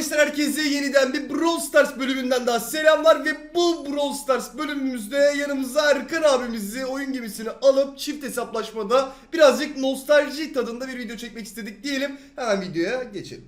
Arkadaşlar herkese yeniden bir Brawl Stars bölümünden daha selamlar ve bu Brawl Stars bölümümüzde yanımıza Erkan abimizi oyun gemisini alıp çift hesaplaşmada birazcık nostalji tadında bir video çekmek istedik diyelim. Hemen videoya geçelim.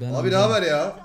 Ben Abi ne haber ya?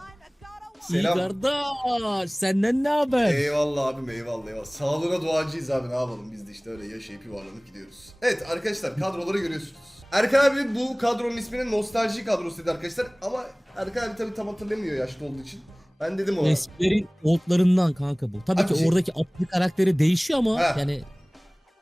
Selam. İyi kardeş. Senden ne haber? Eyvallah abim eyvallah eyvallah. Sağlığına duacıyız abi ne yapalım biz de işte öyle yaşayıp yuvarlanıp gidiyoruz. Evet arkadaşlar kadroları görüyorsunuz. Erkan abi bu kadronun ismini nostalji kadrosu dedi arkadaşlar ama Erkan abi tabii tam hatırlamıyor yaşlı olduğu için. Ben dedim ona. Eskilerin oldlarından kanka bu. Tabii Abi ki şey- oradaki atlı karakteri değişiyor ama Ha. yani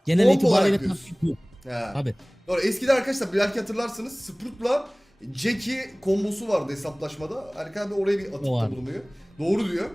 genel Kombo itibariyle olarak diyorsun. Ha. Abi Doğru eskiden arkadaşlar belki hatırlarsınız Sprout'la Jackie kombosu vardı hesaplaşmada. Erkan abi oraya bir atıfta vardı. bulunuyor. Doğru diyor.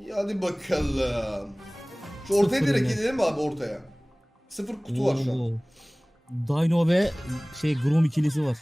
İyi, hadi bakalım. Şu ortaya Sıfır direkt yine. gidelim mi abi ortaya? Sıfır kutu var şu an. Oo. Dino ve şey Grom ikilisi var.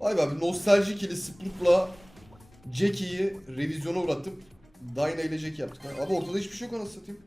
Vay be abi nostalji ikili Sprout'la Jackie'yi revizyona uğratıp Dyna ile Jackie yaptık. ha. Abi ortada hiçbir şey yok anasını satayım.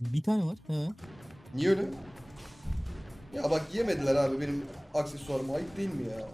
Bir tane var. He. Niye öyle? Ya bak yemediler abi benim aksesuarım ayıp değil mi ya?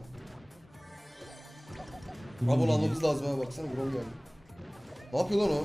Abi onu almamız lazım ha baksana Grom geldi. Ne yapıyor lan o?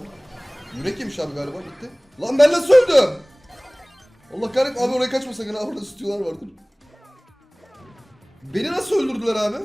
Yürek yemiş abi galiba gitti. Lan ben nasıl öldüm? Allah kahretsin abi oraya kaçma sakın abi orada stüdyolar vardır. Beni nasıl öldürdüler abi?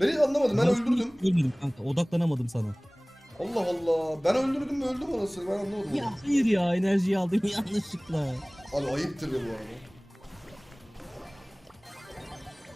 Beni anlamadım ben Nasıl öldürdüm. Ölmedim kanka. Odaklanamadım sana. Allah Allah. Ben öldürdüm mü öldüm anasını ben anlamadım. Ya onu. hayır ya enerjiyi aldım yanlışlıkla. Abi ayıptır be bu arada.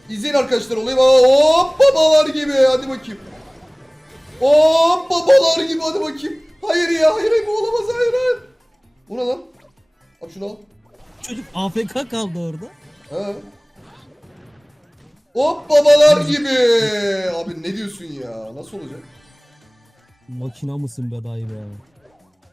İzleyin arkadaşlar olayı bak. Hop babalar gibi hadi bakayım. Hop babalar gibi hadi bakayım. Hayır ya hayır bu olamaz hayır hayır. Bu ne lan? Abi şunu al. Çocuk AFK kaldı orada. He. Hop babalar gibi. Abi ne diyorsun ya? Nasıl olacak? Makina mısın be dayı be?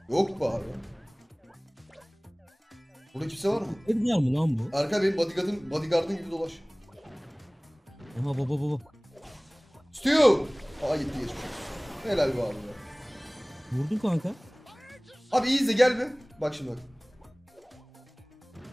Yok be abi. Burada kimse var mı? Edgar mı lan bu? Arka benim bodyguard'ın bodyguard'ın gibi dolaş. Aha baba baba. Stu! Aa gitti geçmiş. Helal be abi. Vurdun kanka. Abi iyi izle gel bir. Bak şimdi bak.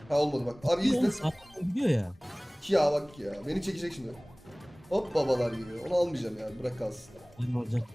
Ha olmadı bak. Abi izle. gidiyor ya. Ya bak ya. Beni çekecek şimdi. Hop babalar gibi. Onu almayacağım ya. Bırak kalsın. Ben alacağım.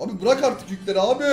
Abi bırak artık yükleri abi.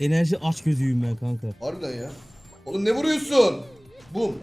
Enerji aç gözüyüm ben kanka. Harbiden ya. Oğlum ne vuruyorsun? Bum.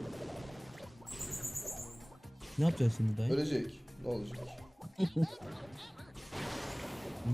Ne yapacağız şimdi dayı? Ölecek. Ne olacak?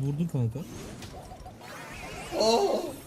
Vurdun kanka. Aa.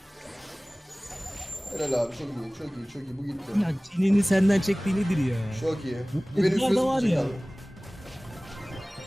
Helal abi çok iyi çok iyi çok iyi bu gitti. Ya cinini senden çektiği nedir ya? Çok iyi. Bu benim sözüm var ya. abi.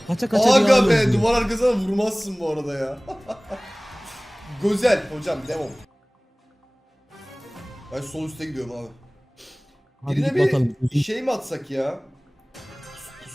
Kaça kaça Aga be öldü. duvar arkasına vurmazsın bu arada ya. Güzel hocam devam. Ben sol üste gidiyorum abi. Hadi Birine bir bakalım. şey mi atsak ya?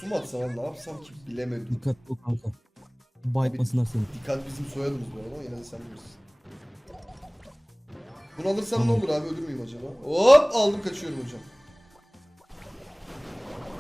Mu atsam abi ne yapsam ki bilemedim. Dikkat o kanka. Baytmasınlar seni. Dikkat bizim soyadımız bu arada ama yine de sen bilirsin. Bunu alırsam ne olur abi ölür müyüm acaba? Hop aldım kaçıyorum hocam.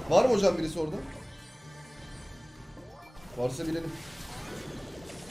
Var mı hocam birisi orada? Varsa bilelim.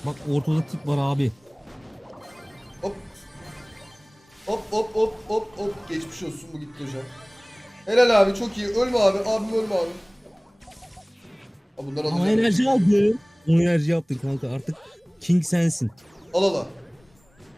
Bak ortada tip var abi. Hop. Hop hop hop hop hop. Geçmiş olsun bu gitti hocam. Helal abi çok iyi. Ölme abi. Abim ölme abi. Aa, bunları Ama alacağım. enerji aldın. O enerji yaptın kanka artık king sensin. Al al al.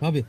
Abi.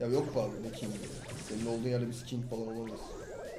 Ya yok be abi ne king ya. Senin olduğun yerde biz king falan olamayız.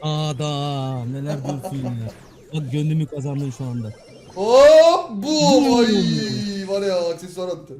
Adam neler diyorsun ya. Bak gönlümü kazandın şu anda. Hop bu ay var ya aksesuar attı.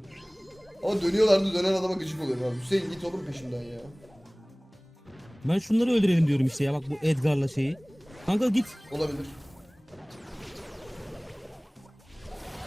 Ama dönüyorlardı dönen adama gıcık oluyorum abi. Hüseyin git oğlum peşimden ya. Ben şunları öldürelim diyorum işte ya bak bu Edgar'la şeyi. Kanka git. Olabilir.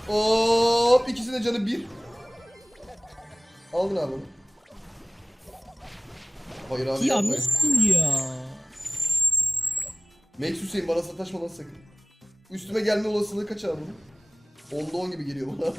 Hop ikisinin canı bir. Aldın abi onu. Hayır abi Ya yapmayın. nasıl ya? Max Hüseyin bana sataşma lan sakın. Üstüme gelme olasılığı kaç abi bunun? Onda 10 gibi geliyor bana.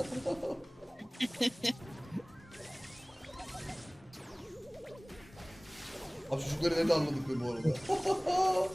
abi çocukları nerede anladık be bu arada?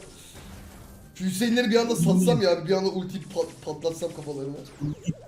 Şu Hüseyinleri bir anda satsam ya bir anda ulti pat, patlatsam kafalarına.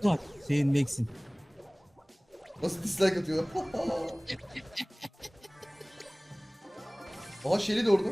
Var senin Max'in. Nasıl dislike atıyor? Aha Shelly de orada.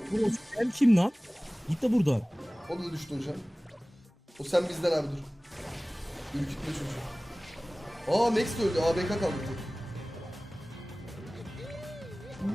Sen kim lan? Git de buradan. O da düştü hocam. O sen bizden abi dur. Ürkütme çocuğu. Aa Max de öldü. ABK kaldı tek.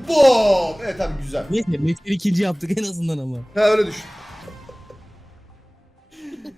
Bom! Evet abi güzel. Neyse Max'i ikinci yaptık en azından ama. Ha öyle düşün.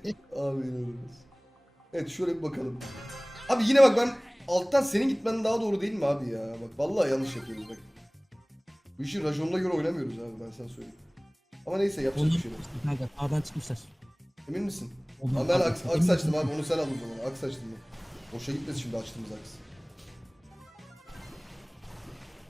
abi inanılmaz. Evet şöyle bir bakalım. Abi yine bak ben alttan senin gitmen daha doğru değil mi abi ya? Bak vallahi yanlış yapıyoruz bak. Bu işi rajonuna göre oynamıyoruz abi ben sana söyleyeyim. Ama neyse yapacak bir şey yok. kanka sağdan çıkmışlar. Emin misin? Onlar Ama ben aks, aks açtım abi onu sen al o zaman. Aks açtım ben. Boşa gitmesin şimdi açtığımız aks.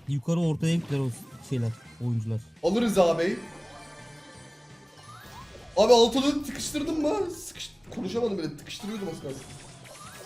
Yukarı ortaya gittiler o şeyler, oyuncular. Alırız abi. Abi altılı tıkıştırdın mı? Sıkış... Konuşamadım bile tıkıştırıyordum az kalsın.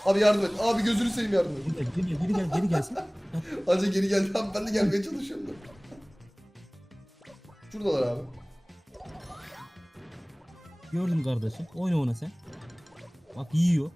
Abi yardım et. Abi gözünü seveyim yardım et. Geri gel, geri gel, geri gel, geri gelsin. Anca geri geldi abi ben de gelmeye çalışıyorum da. Şuradalar abi. Gördüm kardeşim. Oyna ona sen. Bak yiyor.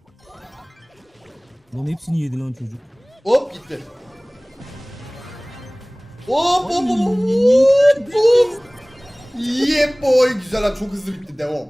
Lan hepsini yedi lan çocuk. Hop gitti. Hop hop hop hop hop, hop. Yeah boy. Güzel abi çok hızlı bitti devam.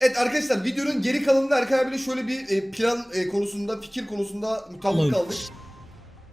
Evet arkadaşlar videonun geri kalanında Erkan abiyle şöyle bir e, plan e, konusunda, fikir konusunda mutabık kaldık.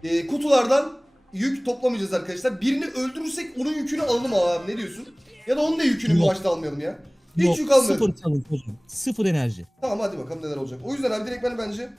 E, kutulardan yük toplamayacağız arkadaşlar. Birini öldürürsek onun yükünü alalım abi ne diyorsun? Ya da onun da yükünü bu Yok. başta almayalım ya. Hiç Yok, yük almayalım. sıfır challenge hocam. Sıfır enerji. Tamam hadi bakalım neler olacak. O yüzden abi direkt ben bence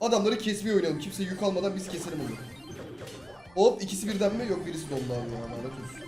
adamları kesmeye oynayalım. Kimse yük almadan biz keselim onu. Hop ikisi birden mi? Yok birisi dondu abi ya lanet olsun.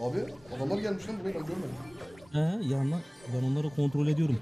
Abi adamlar gelmiş lan buraya ben görmedim. He yanına ben onları kontrol ediyorum.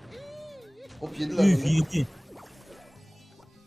Hop yediler Üf beni. yedi.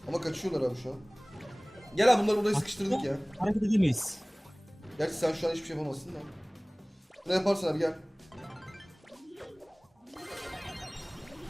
Ama kaçıyorlar abi şu an. Gel abi bunları buraya sıkıştırdık ya. Hareket edemeyiz. Gerçi sen şu an hiçbir şey yapamazsın da. Ne yaparsın abi gel.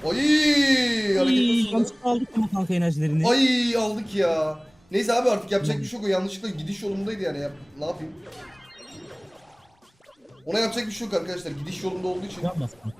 Ay hareket nasıl? yanlışlıkla aldık ama kanka enerjilerini. Ay aldık ya. Neyse abi artık yapacak bir şey yok. O yanlışlıkla gidiş yolundaydı yani. Yap, ne yapayım? Ona yapacak bir şey yok arkadaşlar. Gidiş yolunda olduğu için. Bastım.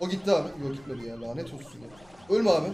O gitti abi. Yok gitmedi ya. Lanet olsun ya. Ölme abi.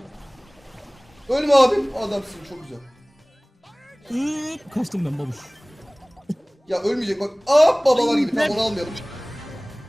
Ölme abim. Adamsın çok güzel. Iııp, kaçtım ben babuş. Ya ölmeyecek bak. Aa babalar gibi. Tamam onu almayalım.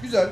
Güzel.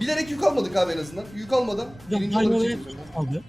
Bilerek yük almadık abi en azından. Yük almadan Ya birinci olarak Dynamite çekiyoruz. aldı.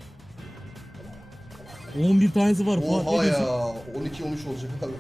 11 tanesi var Fuat Oha ne diyorsun? ya. 12-13 olacak abi.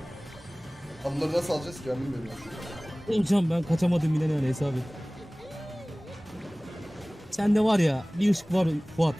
Bunları nasıl alacağız ki ben bilmiyorum ya. Hocam ben kaçamadım yine ne hesabı. Sende var ya bir ışık var Fuat.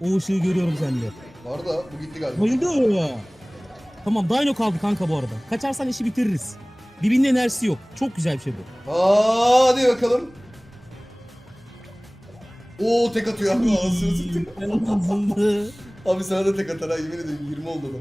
O ışığı görüyorum sende. Var da bu gitti galiba. Ya. Tamam Dino kaldı kanka bu arada. Kaçarsan işi bitiririz. Dibinde enerjisi yok. Çok güzel bir şey bu. Hadi bakalım. Oo tek atıyor abi. Abi sana da tek atar ha yemin ediyorum 20 oldu adam.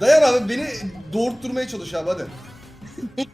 Dayan abi beni doğurtturmaya çalış abi hadi.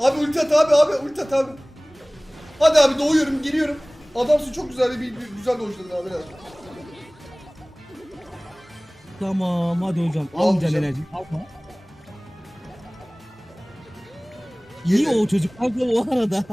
abi ulti at abi abi ulti at abi. Hadi abi doğuyorum geliyorum. Adamsın çok güzel bir, bir, bir güzel doğuşladın abi. hadi. Tamam hadi hocam. Almayacağım. Almayacaksın enerjiyi. Alma. Yedi. Yiyor o çocuk kanka bu arada.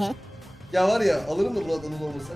Ya var ya alırım da Murat Anıl olmasa.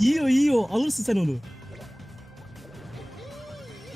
Yiyor yiyor. Alırsın sen onu.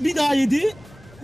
Bir daha yedi.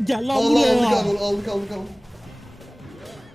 Gel lan Allah buraya. aldık abi onu aldık aldık aldık.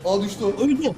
Aa düştü o. Öldü.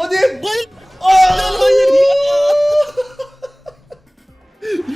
Hadi. Aa! Hayır ya.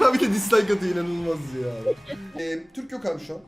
ya bir de dislike atıyor inanılmaz ya. Ee, Türk yok abi şu an.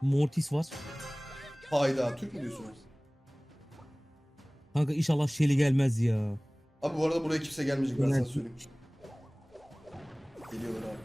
Mortis var. Hayda Türk mü diyorsunuz? Kanka inşallah Shelly gelmez ya. Abi bu arada buraya kimse gelmeyecek ben sana söyleyeyim. Geliyorlar abi.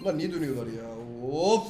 Bunlar niye dönüyorlar ya? Of.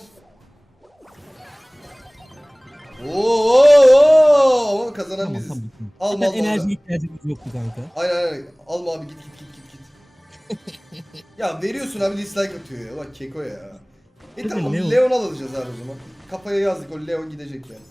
Oo, oo, ama kazanan Tamam biziz. tamam. Alma Zaten alma. enerji ihtiyacımız yoktu kanka. Aynen aynen. Alma abi git git git git git. ya veriyorsun abi dislike atıyor ya. Bak keko ya. E Bakın tamam Leon. Leon alacağız abi o zaman. Kafaya yazdık o Leon gidecek yani.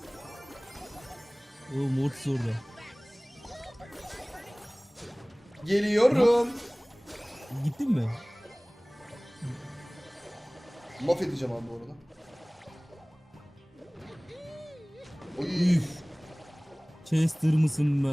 O Mortis orada. Geliyorum. Gittin mi? Mahvedeceğim abi bu arada. Üf. Chester mısın be?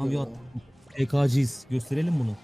Abi at. EK'ciyiz. Gösterelim bunu.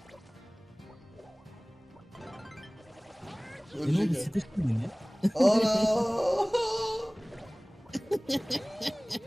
E ne oldu sıkıştın ya. Ana.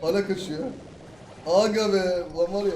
Hala kaçıyor. Aga be. Ulan var ya.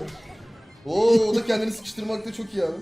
Oo o da kendini sıkıştırmakta çok iyi abi.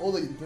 O da gitti.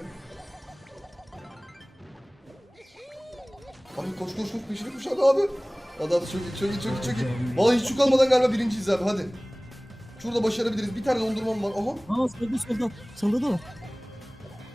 Abi koş koş koş peşine koş abi. Adam çok iyi çok iyi çok iyi çok iyi. Vallahi hiç yük almadan galiba birinciyiz abi hadi. Şurada başarabiliriz. Bir tane dondurmam var. Aha. Aa solda solda. Solda da var.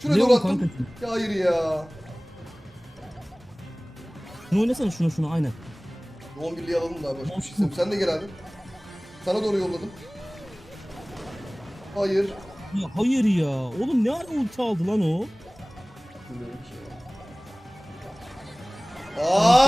Şuraya Ne doğru o attım. Ya hayır ya. Şunu oynasana şunu şunu aynen. 11'liği alalım da abi. Başka bir şey istemiyorum. Sen de gel abi. Sana doğru yolladım. Hayır. Ya hayır ya. Oğlum ne ara ulti aldı lan o? Bilmiyorum ki ya. Aa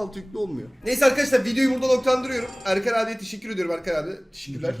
16 yüklü olmuyor. Neyse arkadaşlar videoyu burada noktalandırıyorum. Erkan abiye teşekkür ediyorum Erkan abi. Teşekkürler.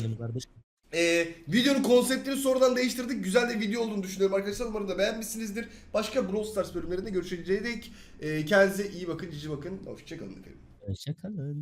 Ee, videonun konseptini sorudan değiştirdik. Güzel de video olduğunu düşünüyorum arkadaşlar. Umarım da beğenmişsinizdir. Başka Brawl Stars bölümlerinde görüşeceğiz. Ee, kendinize iyi bakın, cici bakın. Hoşçakalın efendim. Hoşçakalın.